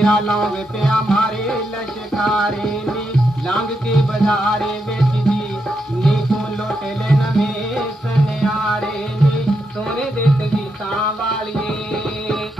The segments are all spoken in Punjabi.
ਤੇਰਾ ਲੌਂਗ ਪਿਆ ਮਾਰੇ ਲਸ਼ਕਾਰੇ ਨੀ, ਲੰਘ ਕੇ ਬਾਜ਼ਾਰੇ ਵਿੱਚ ਜੀ। ਨੀ ਤੂੰ ਲੁੱਟ ਲੈ ਨਵੇਂ ਸੁਨਿਆਰੇ ਨੀ, ਸੋਨੇ ਦੇ ਤਵੀਤਾਂ ਵਾਲੀਏ।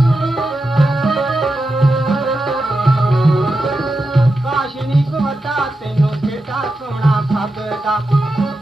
ਕਾਸ਼ਨੀ ਵੱਡਾ ਤੈਨੂੰ ਕਿੱਡਾ ਸੋਹਣਾ ਫੱਬਦਾ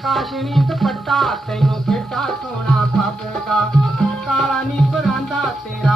ਕਾਸ਼ਨੀ ਦੁਪੱਟਾ ਤੈਨੂੰ ਕਿੱਡਾ ਸੋਹਣਾ ਫੱਬਦਾ ਕਾਲਾ ਨੀ ਪਰਾਂਦਾ ਤੇਰਾ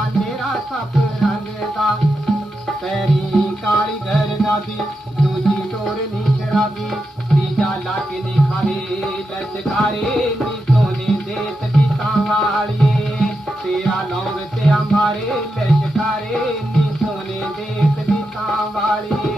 ਨੀ ਸ਼ਰਾਬੀ ਤੀਜਾ ਲੱਗ ਨੀ ਖਾਵੇ ਲਸ਼ਕਾਰੇ ਨੀ ਸੋਨੇ ਦੇ ਤਪੀਤਾਂ ਵਾਲੀਏ। ਤੇਰਾ ਲੌਂਗ ਤੇ ਮਾਰੇ ਲਸ਼ਕਾਰੇ ਨੀ ਸੋਨੇ ਦੇ ਤਪੀਤਾਂ ਵਾਲੀਏ।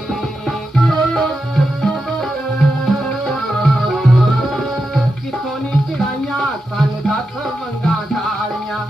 ਕਿਥੋਂ ਨੀ ਚੜਾਈਆਂ ਸਾਨੂੰ ਦੱਸ ਵੰਗਾਂ ਢਾਲੀਆਂ?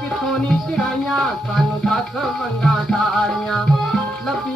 ਕਿਥੋਂ ਨੀ ਚੜਾਈਆਂ ਸਾਨੂੰ ਦੱਸ ਵੰਗਾਂ ਢਾਲੀਆਂ?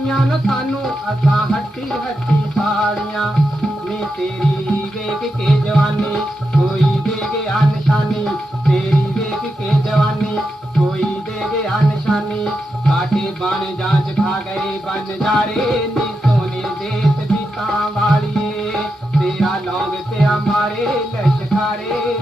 ਲੱਭੀਆਂ ਨਾ ਸਾਨੂੰ ਅਸਾਂ ਹੱਟੀ ਹੱਟੀ ਪਾਲੀਆਂ ਨੀ ਤੇਰੀ ਵੇਖ ਕੇ ਜਵਾਨੀ, ਕੋਈ ਦੇ ਗਿਆ ਨਿਸ਼ਾਨੀ ਤੇਰੀ ਵੇਖ ਕੇ ਜਵਾਨੀ, ਕੋਈ ਦੇ ਗਿਆ ਨਿਸ਼ਾਨੀ ਕਾਟੇ ਬਣ ਜਾਂਚ ਖਾ ਗਏ ਬਨ ਜਾਰੇ ਨੀ ਸੋਨੇ ਦੇ ਤਬੀਤਾਂ ਵਾਲੀਏ। ਤੇਰਾ ਲੌਂਗ ਤੇ ਮਾਰੇ, ਲਸ਼ਕਾਰੇ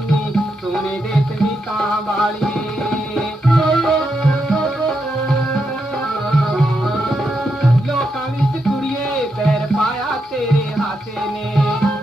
ਹਾਸੇ ਨੇ।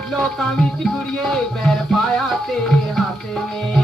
ਲੋਕਾਂ ਵਿੱਚ ਕੁੜੀਏ ਬੈਰ ਪਾਇਆ ਤੇਰੇ ਹਾਸੇ ਨੇ।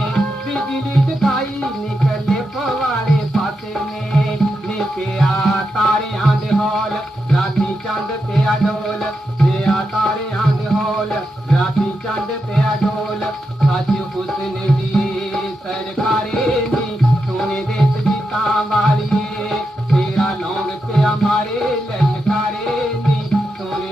ਬਿਜਲੀ ਦਿਖਾਈ ਨਿਕਲੇ ਪਵਾਲੇ ਪਾਸੇ ਨੇ। ਨੀ ਪਿਆ ਤਾਰਿਆਂ ਦੇ ਹੌਲ, ਰਾਤੀ ਚੰਦ ਪਿਆ ਡੋਲ ਪਿਆ ਤਾਰਿਆਂ ਦੇ ਹੌਲ, ਰਾਤੀ ਚੰਦ ਪਿਆ ਡੋਲ ਸੱਚ ਹੁਸਨ ਦੀ ਸਰਕਾਰੇ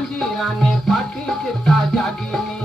ਝਾਂਜੀਆਂ ਨੇ ਪਾਠੀ ਦਿੱਤਾ ਜਾਗੀਨੀ।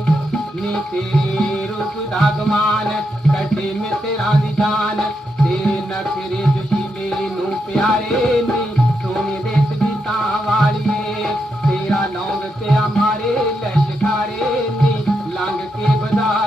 ਨੀ ਤੇਰੇ ਰੂਪ ਦਾ ਗਮਾਨ ਕੱਢੇ ਮਿੱਤਰਾਂ ਦੀ ਜਾਨ ਤੇਰੇ ਨਖਰੇ ਜੁਸ਼ੀ ਮੈਨੂੰ ਪਿਆਰੇ ਨੀ ਸੋਹਣੇ ਦੇਸ ਦੀ ਤਾਂ ਵਾਲੀਏ। ਤੇਰਾ ਲੌਂਗ ਤੇ ਮਾਰੇ ਲੈ ਸ਼ਿਕਾਰੇ ਨੀ, ਲੰਘ ਕੇ ਬਦਾ